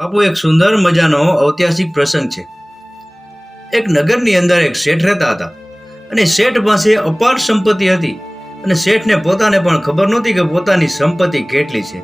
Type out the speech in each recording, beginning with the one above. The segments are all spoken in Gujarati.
બાપુ, એક સુંદર મજાનો ઐતિહાસિક પ્રસંગ છે. એક નગરની અંદર એક શેઠ રહેતા હતા અને શેઠ પાસે અપાર સંપત્તિ હતી અને શેઠને પોતાને પણ ખબર નહોતી કે પોતાની સંપત્તિ કેટલી છે.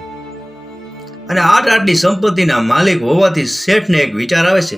અને આટ આટલી સંપત્તિના માલિક હોવાથી શેઠને એક વિચાર આવે છે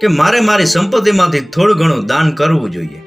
કે મારે મારી સંપત્તિમાંથી થોડું ઘણું દાન કરવું જોઈએ.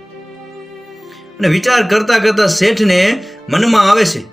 અને વિચાર કરતાં કરતાં શેઠને મનમાં આવે છે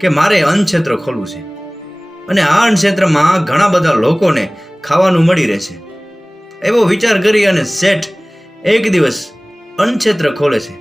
કે મારે અન્નક્ષેત્ર ખોલવું છે. અને આ અન્નક્ષેત્રમાં ઘણા બધા લોકોને ખાવાનું મળી રહેશે. એવો વિચાર કરી અને શેઠ એક દિવસ અન્નક્ષેત્ર ખોલે છે.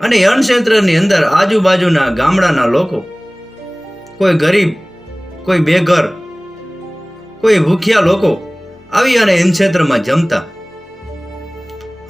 અને અન્નક્ષેત્રની અંદર આજુબાજુના ગામડાના લોકો, કોઈ ગરીબ, કોઈ બેઘર, કોઈ ભૂખ્યા લોકો આવી અને અન્નક્ષેત્રમાં જમતા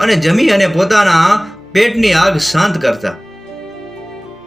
અને જમી અને પોતાના પેટની આગ શાંત કરતા.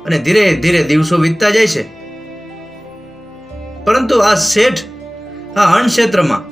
અને ધીરે ધીરે દિવસો વીતતા જાય છે. પરંતુ આ શેઠ, આ અન્નક્ષેત્રમાં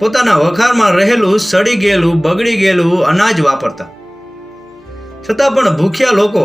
પોતાના વખારમાં રહેલું, સડી ગયેલું, બગડી ગયેલું અનાજ વાપરતા. છતાં પણ ભૂખ્યા લોકો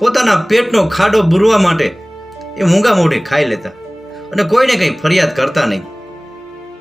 પોતાના પેટનો ખાડો બુરવા માટે એ મૂંગા મોઢે ખાઈ લેતા અને કોઈને કંઈ ફરિયાદ કરતા નહીં.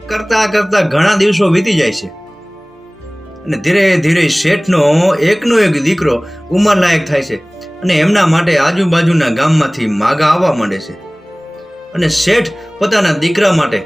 કરતા કરતા ઘણા દિવસો વીતી જાય છે અને ધીરે ધીરે શેઠનો એકનો એક દીકરો ઉંમરલાયક થાય છે અને એમના માટે આજુબાજુના ગામમાંથી માગા આવવા માંડે છે. અને શેઠ પોતાના દીકરા માટે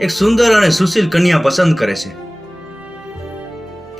એક સુંદર અને સુશીલ કન્યા પસંદ કરે છે.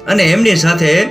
અને એમની સાથે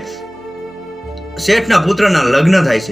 શેઠના પુત્રના લગ્ન થાય છે.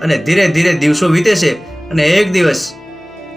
અને ધીરે ધીરે દિવસો વીતે છે અને એક દિવસ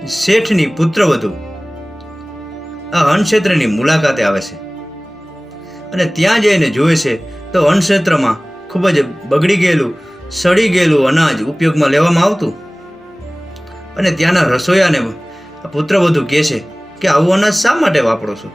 શેઠની પુત્રવધુ આ અન્નક્ષેત્રની મુલાકાતે આવે છે. અને ત્યાં જઈને જોવે છે તો અન્નક્ષેત્રમાં ખૂબ જ બગડી ગયેલું, સડી ગયેલું અનાજ ઉપયોગમાં લેવામાં આવતું. અને ત્યાંના રસોઈયાને પુત્રવધુ કહે છે કે આવું અનાજ શા માટે વાપરો છો?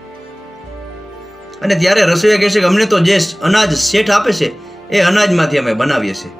અને ત્યારે રસોઈયા કહે છે કે અમને તો જે અનાજ શેઠ આપે છે, એ અનાજમાંથી અમે બનાવીએ છીએ.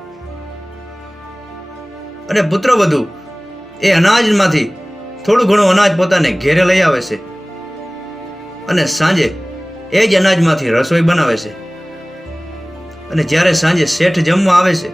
અને પુત્રવધુ એ અનાજમાંથી થોડું ઘણું અનાજ પોતાને ઘેરે લઈ આવે છે અને સાંજે એ જ અનાજમાંથી રસોઈ બનાવે છે. અને જ્યારે સાંજે શેઠ જમવા આવે છે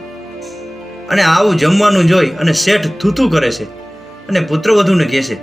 અને આવું જમવાનું જોઈ અને શેઠ થૂથું કરે છે અને પુત્રવધુને કહે છે,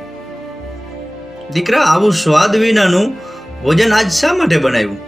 દીકરા, આવું સ્વાદ વિનાનું ભોજન આજ શા માટે બનાવ્યું?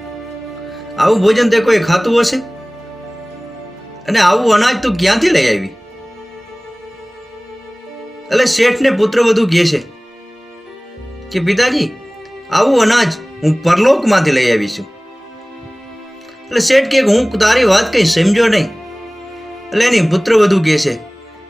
આવું ભોજન તે કોઈ ખાતું હશે? અને આવું અનાજ તું ક્યાંથી લઈ આવી? એટલે શેઠને પુત્રવધુ કહે છે, કે પિતાજી, આવું અનાજ હું પરલોકમાંથી લઈ આવી છું. એટલે શેઠ કે હું તારી વાત કંઈ સમજો નહીં. એટલે એની પુત્રવધુ કહે છે,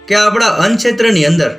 કે આપણા અન્નક્ષેત્રની અંદર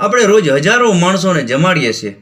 આપણે રોજ હજારો માણસોને જમાડીએ છીએ.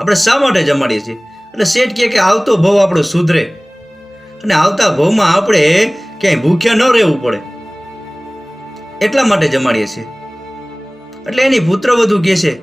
આપણે શા માટે જમાડીએ છીએ? એટલે શેઠ કહે કે આવતો ભાવ આપણો સુધરે. અને આવતા ભાવમાં આપણે ક્યાંય ભૂખ્યા ન રહેવું પડે. એટલા માટે જમાડીએ છીએ. એટલે એની પુત્રવધુ કહે છે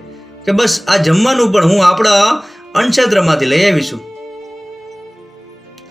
કે બસ આ જમવાનું પણ હું આપણા અણક્ષેત્રમાંથી લઈ આવીશું.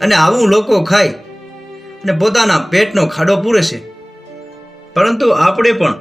અને આવું લોકો ખાય અને પોતાના પેટનો ખાડો પૂરે છે. પરંતુ આપણે પણ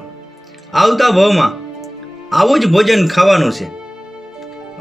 આવતા ભાવમાં આવું જ ભોજન ખાવાનું છે.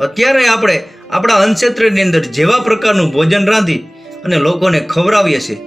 અત્યારે આપણે આપણા અન્નક્ષેત્રની અંદર જેવા પ્રકારનું ભોજન રાંધી અને લોકોને ખવડાવીએ છીએ,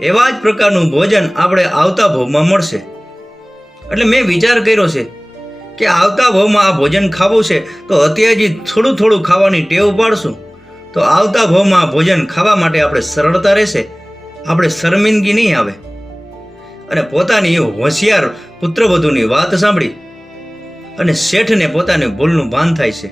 એવા જ પ્રકારનું ભોજન આપણે આવતા ભાવમાં મળશે. એટલે મેં વિચાર કર્યો છે કે આવતા ભાવમાં આ ભોજન ખાવું છે, તો અત્યારે જ થોડું થોડું ખાવાની ટેવ પાડશું. તો આવતા ભાવમાં આ ભોજન ખાવા માટે આપણે સરળતા રહેશે, આપણે શરમિંદગી નહીં આવે. અને પોતાની હોશિયાર પુત્રવધુની વાત સાંભળી અને શેઠને પોતાને ભૂલનું ભાન થાય છે.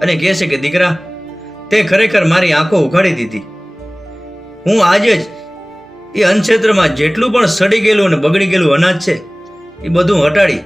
અને કહે છે કે, દીકરા, તે ખરેખર મારી આંખો ઉઘાડી દીધી. હું આજે જ એ અન્નક્ષેત્રમાં જેટલું પણ સડી ગયેલું અને બગડી ગયેલું અનાજ છે, એ બધું હટાડી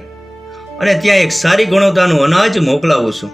અને ત્યાં એક સારી ગુણવત્તાનું અનાજ મોકલાવું છું.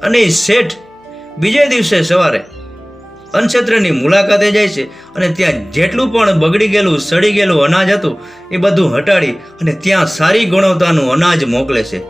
અને શેઠ બીજે દિવસે સવારે અન્નક્ષેત્રની મુલાકાતે જાય છે અને ત્યાં જેટલું પણ બગડી ગયેલું, સડી ગયેલું અનાજ હતું, એ બધું હટાડી અને ત્યાં સારી ગુણવત્તાનું અનાજ મોકલે છે.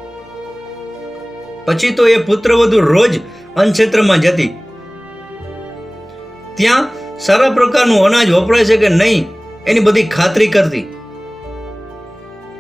પછી તો એ પુત્રવધુ રોજ અન્નક્ષેત્રમાં જતી. ત્યાં સારા પ્રકારનું અનાજ વપરાય છે કે નહીં, એની બધી ખાતરી કરતી.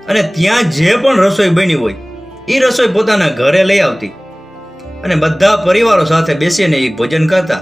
અને ત્યાં જે પણ રસોઈ બની હોય, એ રસોઈ પોતાના ઘરે લઈ આવતી. અને બધા પરિવારો સાથે બેસીને એ ભોજન કરતા.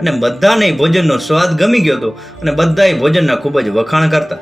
અને બધાને ભોજનનો સ્વાદ ગમી ગયો હતો અને બધાએ ભોજનના ખૂબ જ વખાણ કરતા.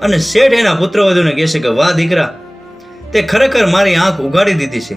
અને શેઠ એના પુત્રવધુને કહેશે કે, વાહ, દીકરા, તે ખરેખર મારી આંખ ઉગાડી દીધી છે.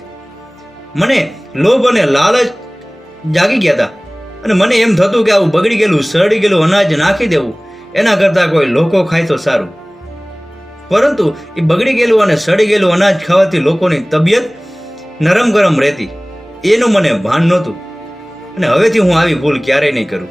મને લોભ અને લાલચ જાગી ગયા હતા અને મને એમ થતું કે આવું બગડી ગયેલું સડી ગયેલું અનાજ નાખી દેવું, એના કરતાં કોઈ લોકો ખાય તો સારું. પરંતુ એ બગડી ગયેલું અને સડી ગયેલું અનાજ ખાવાથી લોકોની તબિયત નરમ ગરમ રહેતી. એનું મને ભાન નહોતું. અને હવેથી હું આવી ભૂલ ક્યારેય નહીં કરું.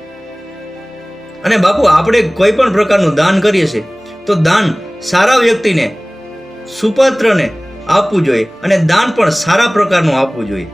અને બાપુ, આપણે કોઈ પણ પ્રકારનું દાન કરીએ છીએ, તો દાન સારા વ્યક્તિને, સુપાત્રને આપવું જોઈએ અને દાન પણ સારા પ્રકારનું આપવું જોઈએ.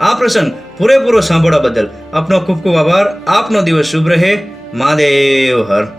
આ પ્રસંગ પૂરેપૂરો સાંભળવા બદલ આપનો ખૂબ ખૂબ આભાર. આપનો દિવસ શુભ રહે. મહાદેવ હર.